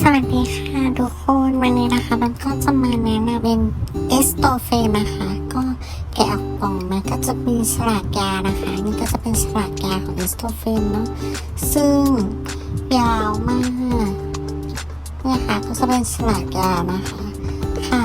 สวัสดีค่ะทุกคนวันนี้นะคะมันก็จะมาแนะนำเป็นเอสโตเฟนนะคะ ก็แกะออกกล่องมาก็จะมีฉลากยานะคะนี่ก็จะเป็นฉลากยาของเอสโตเฟนเนาะซึ่งยาวมากเนี่ยค่ะก็จะเป็นฉลากยานะคะค่ะ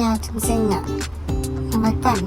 ยาวจริงๆอะเอาไว้ก่อน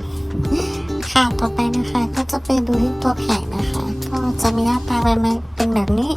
ค่ะต่อไปนะคะก็จะไปดูที่ตัวแผงนะคะ ก็จะมีหน้าตาป็นมาเป็นแบบนี้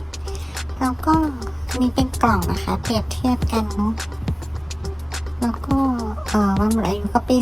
แล้วก็ อันนี้เป็นกล่องนะคะ เปรียบเทียบกันเนาะแล้วก็เออวันหมดอายุก็ปี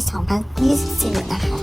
2024 นะคะ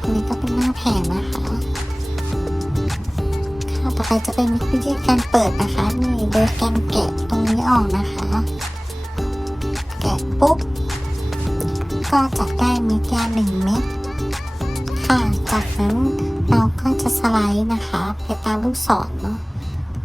อันนี้ก็เป็นหน้าแผงนะคะ ค่ะ ต่อไปจะเป็นวิธีการเปิดนะคะ นี่โดยการแกะตรงนี้ออกนะคะ แกะปุ๊บ ก็จะได้เม็ดยาหนึ่งเม็ด ค่ะ จากนั้นเราก็จะสไลด์นะคะไปตามลูกศรเนาะ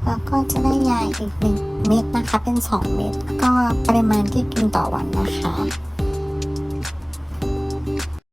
แล้วก็จะได้ยาอีกหนึ่งเม็ดนะคะเป็น 2 เม็ดก็ปริมาณที่กินต่อวันนะคะ